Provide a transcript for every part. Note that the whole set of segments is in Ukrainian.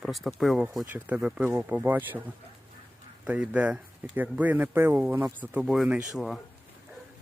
Просто пиво хоче, в тебе пиво побачила. Та йде. Як- Якби не пиво, вона б за тобою не йшла.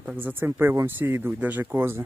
Так за цим пивом всі йдуть, навіть кози.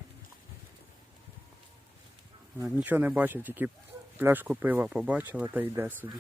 Нічого не бачить, тільки пляшку пива побачила та йде собі.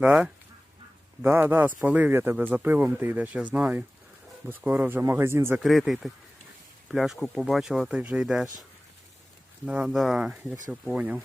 Да? Да, да, спалив я тебе, за пивом ти йдеш, я знаю. Бо скоро вже магазин закритий, ти пляшку побачила та й вже йдеш. Да, да, я все понял.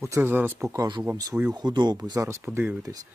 Оце зараз покажу вам свою худобу. Зараз подивитесь.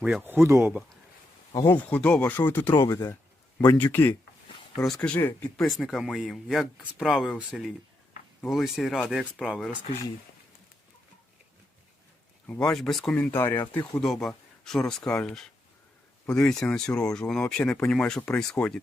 Моя худоба. Агов худоба, що ви тут робите? Бандюки. Розкажи підписникам моїм, як справи у селі. Голий сільради, як справи, розкажіть. Бач, без коментарів, а ти худоба, що розкажеш? Подивіться на цю рожу, вона взагалі не розуміє, що відбувається.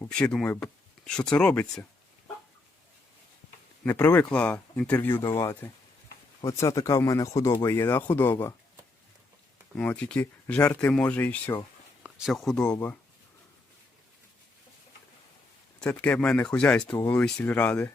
Взагалі думає, що це робиться. Не привикла інтерв'ю давати. Оця така в мене худоба є, да, худоба? О, тільки жерти може і все. Вся худоба. Це таке в мене хозяйство голови сільради.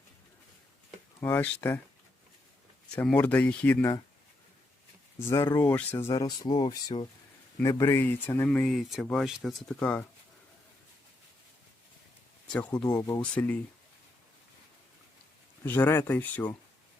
Бачите? Ця морда їхідна. Заросся, заросло все. Не бриється, не миється. Бачите, це така ця худоба у селі. Жере та й все.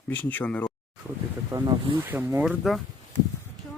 Більш нічого не робить. Що ти така наглюча морда?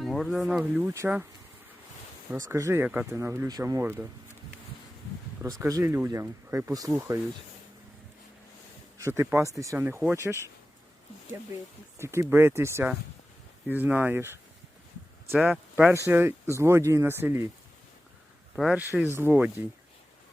Морда наглюча. Розкажи, яка ти наглюча морда. Розкажи людям, хай послухають. Що ти пастися не хочеш, тільки битися і знаєш. Це перший злодій на селі. Перший злодій.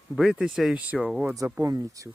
Битися і все. От, запомніть цю.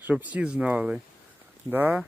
Щоб всі знали. Да?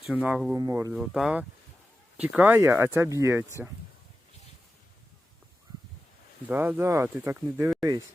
Цю наглу морду. Та тікає, а ця б'ється. Да, да, ти так не дивись.